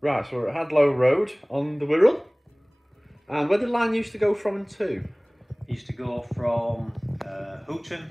Right, so we're at Hadlow Road on the Wirral. And where the line used to go from and to? Used to go from uh, Hooton,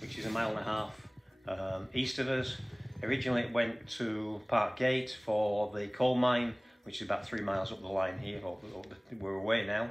which is a mile and a half um, east of us. Originally, it went to Park Gate for the coal mine, which is about three miles up the line here. Or, or the, we're away now.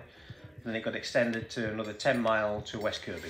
Then it got extended to another 10 mile to West Kirby.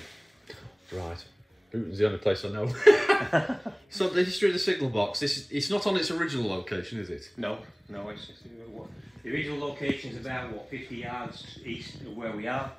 Right. Hooton's the only place I know. so the history of the signal box, this is, it's not on its original location, is it? No, no, it's, it's what, the original location is about what 50 yards east of where we are.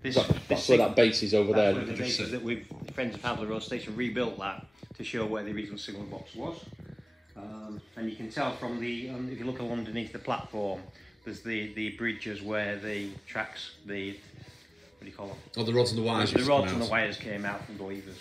This, That, this that's where that base is over that's there. where the base is that we've Friends of Hadlow Road Station rebuilt that to show where the original signal box was. Um, and you can tell from the um, if you look underneath the platform, there's the the bridges where the tracks the do you call them? Oh, the rods and the wires. the rods and the wires came out from the levers.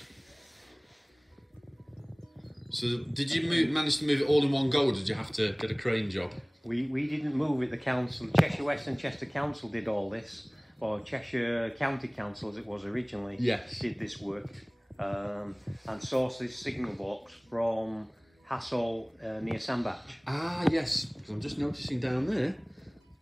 So did you move, manage to move it all in one go, or did you have to get a crane job? We, we didn't move it, the council, Cheshire West and Chester Council did all this, or Cheshire County Council as it was originally, Yes. did this work, um, and sourced this signal box from Hassall uh, near Sandbach. Ah, yes. I'm just noticing down there,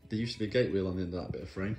there used to be a gate wheel on the end of that bit of frame.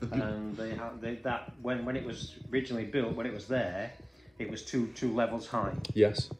and they had they, that when when it was originally built, when it was there, it was two two levels high. Yes.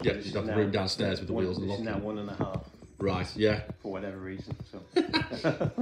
Yeah, you'd is have the room downstairs with the one- wheels and locking. now one and a half Right, yeah. for whatever reason. So,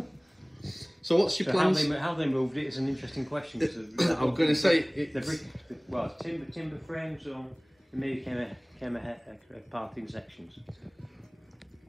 So what's your so how plans? they how they moved it is an interesting question. the- I'm going to say the it's, brick, well, timber timber frames, or maybe came a came a, he- a part in sections.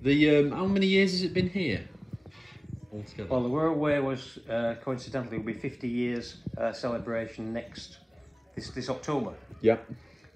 the um, how many years has it been here? Altogether. Well, the Wirral Way was uh, coincidentally will be 50 years uh, celebration next this this October. yeah.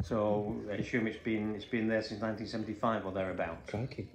So I assume it's been it's been there since 1975 or thereabouts. Crikey.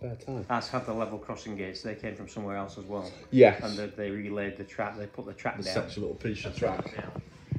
Fair time. As have the level crossing gates. They came from somewhere else as well, Yes. and they, they relayed the track. They put the track the down. such a little piece of track. Now,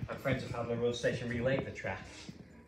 and friends of Hadlow Road Station relayed the track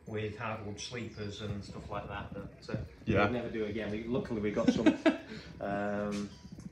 with hardwood sleepers and stuff like that. That uh, Yeah. we'd never do again. We, luckily, we got some um,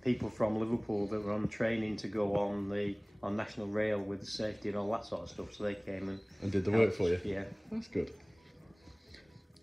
people from Liverpool that were on training to go on the on National Rail with the safety and all that sort of stuff. So they came and And did the work for you. yeah. That's good.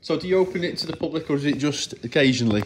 So do you open it to the public or is it just occasionally?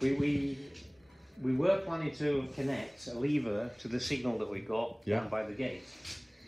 We, we we were planning to connect a lever to the signal that we got Yeah. down by the gate,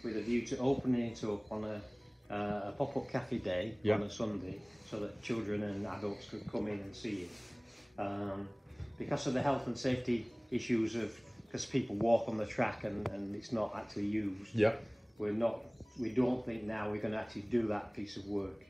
with a view to opening it up on a, uh, a pop-up cafe day Yeah. on a Sunday, so that children and adults could come in and see it. Um, because of the health and safety issues of because people walk on the track and, and it's not actually used, Yeah. we're not we don't think now we're going to actually do that piece of work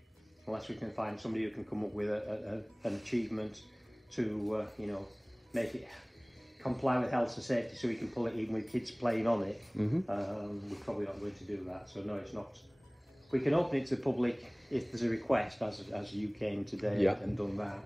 unless we can find somebody who can come up with a, a, an achievement to uh, you know make it comply with health and safety so we can pull it even with kids playing on it Mhm. um, we're probably not going to do that so no it's not we can open it to the public if there's a request as, as you came today Yeah. and done that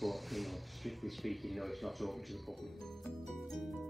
but you know strictly speaking no it's not open to the public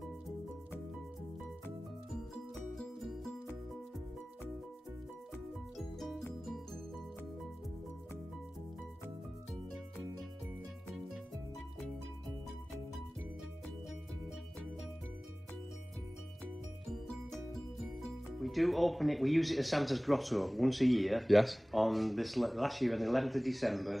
we do open it we use it as Santa's Grotto once a year Yes. on this last year on the 11th of December,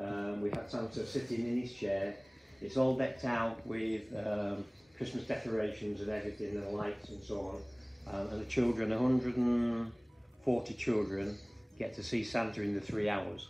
um, we had Santa sitting in his chair. It's all decked out with um, Christmas decorations and everything, and lights and so on. Um, and the children, 140 children, get to see Santa in the three hours.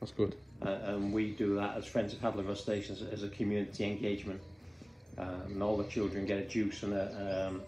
That's good. Uh, and we do that as Friends of Hadlow Road Station as, as a community engagement. Um, and all the children get a juice and a, um,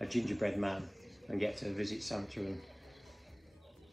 a gingerbread man and get to visit Santa and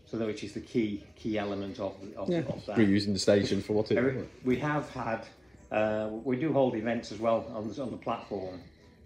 so that which is the key key element of, of, Yeah. of that. We're the station for what it we have had, uh, we do hold events as well on the, on the platform,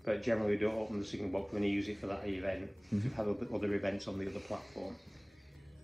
but generally we don't open the signal box when you use it for that event. Mm-hmm. We've other, other events on the other platform.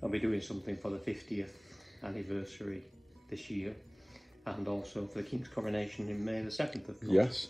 I'll be doing something for the 50th anniversary this year and also for the King's coronation in May the 7th of course. Yes.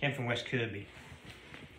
Came from West Kirby.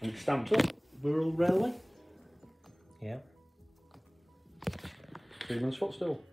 And it's stamped up. Wirral Railway. Yeah. Freeman's Footstool.